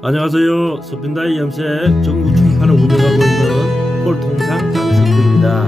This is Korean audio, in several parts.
안녕하세요. 서빈다이 염색 전국 총판을 운영하고 있는 폴통상 강승구입니다.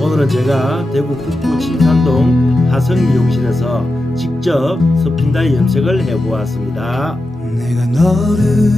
오늘은 제가 대구 북구 침산동 하성 미용실에서 직접 서핀다이 염색을 해보았습니다. 내가 너를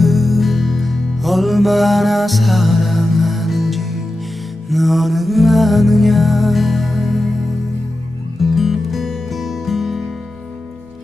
얼마나 사랑하는지 너는 아느냐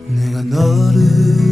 내가 너를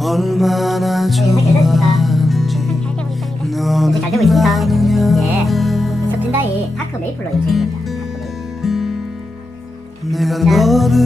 얼마나 좋아하는지 너는 잘 되고 있습니다. 아느냐 예. 서핀다이 다크 메이플로 연출입니다. 내가 너를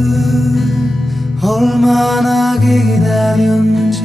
얼마나 기다렸는지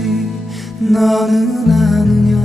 너는 아느냐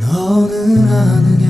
너는 아느냐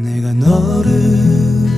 내가 너를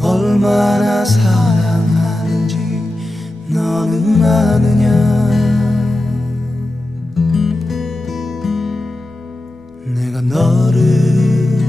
얼마나 사랑하는지 너는 아느냐? 내가 너를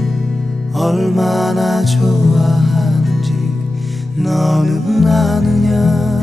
얼마나 좋아하는지 너는 아느냐?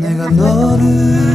내가 너를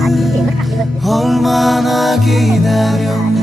얼마나 기다렸는지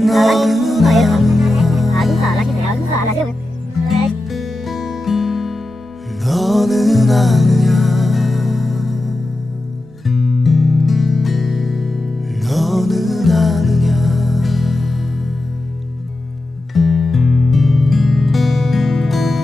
너는 하시네요. 너는 아느냐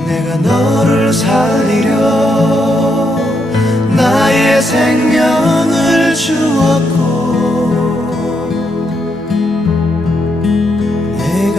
내가 너를 살리려 나의 생명을 주었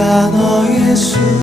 내가 너의 수